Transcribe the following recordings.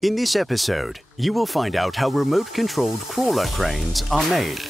In this episode, you will find out how remote-controlled crawler cranes are made.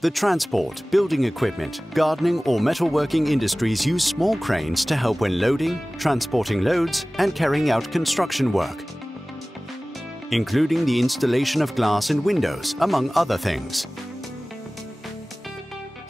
The transport, building equipment, gardening or metalworking industries use small cranes to help when loading, transporting loads and carrying out construction work, including the installation of glass and windows, among other things.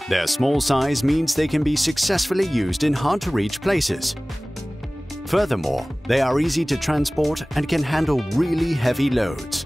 Their small size means they can be successfully used in hard-to-reach places. Furthermore, they are easy to transport and can handle really heavy loads.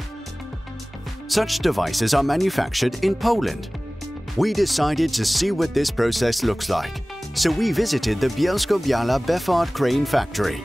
Such devices are manufactured in Poland we decided to see what this process looks like, so we visited the Bielsko-Biała Befard crane factory.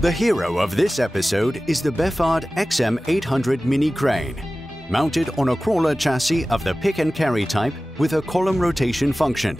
The hero of this episode is the Befard XM800 mini crane, mounted on a crawler chassis of the pick and carry type with a column rotation function.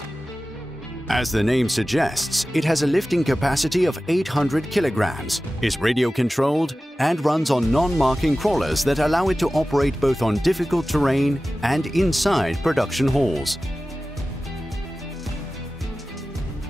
As the name suggests, it has a lifting capacity of 800 kilograms, is radio-controlled, and runs on non-marking crawlers that allow it to operate both on difficult terrain and inside production halls.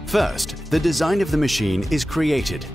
First, the design of the machine is created.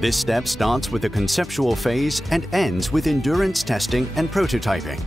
This step starts with the conceptual phase and ends with endurance testing and prototyping.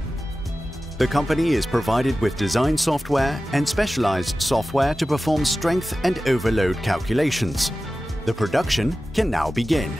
The company is provided with design software and specialized software to perform strength and overload calculations. The production can now begin.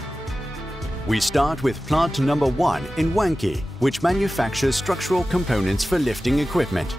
We start with plant number one in Łęki, which manufactures structural components for lifting equipment.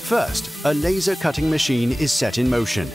First, a laser cutting machine is set in motion.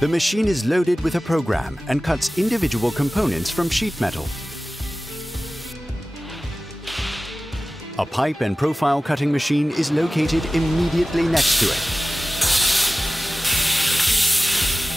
The machine is loaded with a program and cuts individual components from sheet metal A pipe and profile cutting machine is located immediately next to it.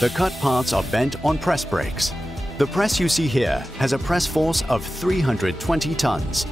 The cut parts are bent on press brakes. The press you see here has a press force of 320 tons.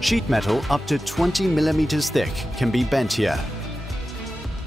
Sheet metal up to 20 millimeters thick can be bent here.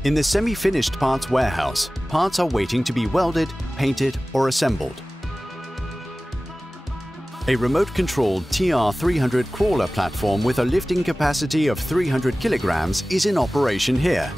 In the semi-finished parts warehouse, parts are waiting to be welded, painted or assembled. A remote-controlled TR300 crawler platform with a lifting capacity of 300 kilograms is in operation here.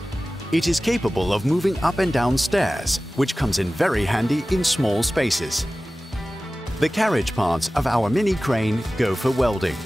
It is capable of moving up and down stairs, which comes in very handy in small spaces. The carriage parts of our mini crane go for welding.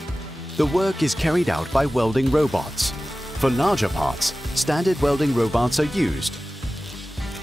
The work is carried out by welding robots. For larger parts, standard welding robots are used,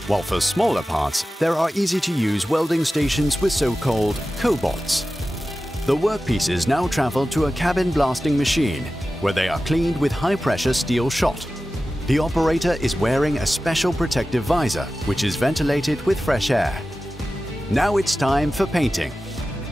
while for smaller parts, there are easy-to-use welding stations with so-called cobots. The workpieces now travel to a cabin blasting machine, where they are cleaned with high-pressure steel shot. The operator is wearing a special protective visor, which is ventilated with fresh air. Now it's time for painting.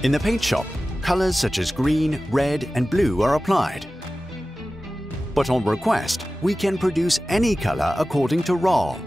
In the paint shop, colors such as green, red and blue are applied. But on request, we can produce any color according to RAL.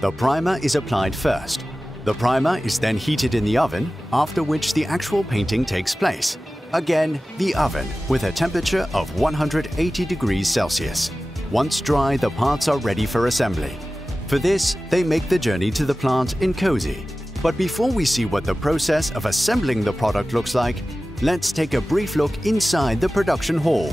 The primer is applied first, the primer is then heated in the oven, after which the actual painting takes place. Again, the oven, with a temperature of 180 degrees Celsius. Once dry, the parts are ready for assembly. For this, they make the journey to the plant in Kozy. But before we see what the process of assembling the product looks like, let's take a brief look inside the production hall.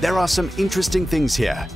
There are some interesting things here.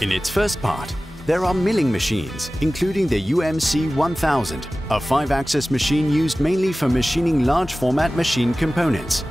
In its first part, there are milling machines, including the UMC 1000, a five-axis machine used mainly for machining large-format machine components,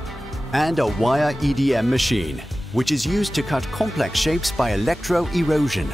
and a wire EDM machine, which is used to cut complex shapes by electro-erosion.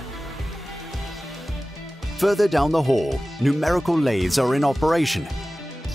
Further down the hall, numerical lathes are in operation.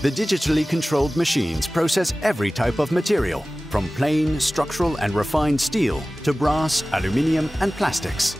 The digitally controlled machines process every type of material, from plain, structural and refined steel to brass, aluminium and plastics.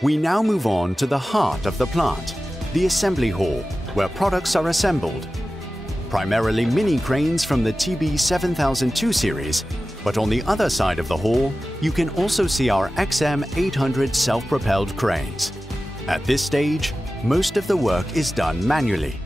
We now move on to the heart of the plant, the assembly hall, where products are assembled. Primarily mini cranes from the TB7002 series, but on the other side of the hall, you can also see our XM800 self-propelled cranes. At this stage, most of the work is done manually.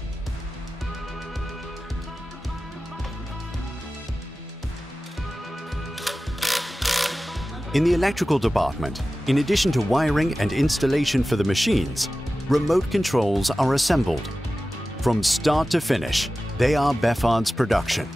In the electrical department, In addition to wiring and installation for the machines, remote controls are assembled. From start to finish, they are Befard's production.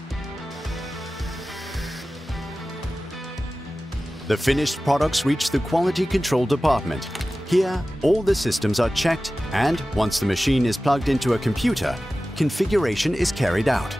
The finished products reach the quality control department. Here, all the systems are checked and once the machine is plugged into a computer, configuration is carried out.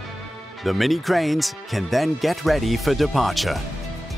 The mini cranes can then get ready for departure.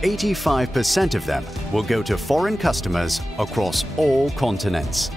85% of them will go to foreign customers across all continents.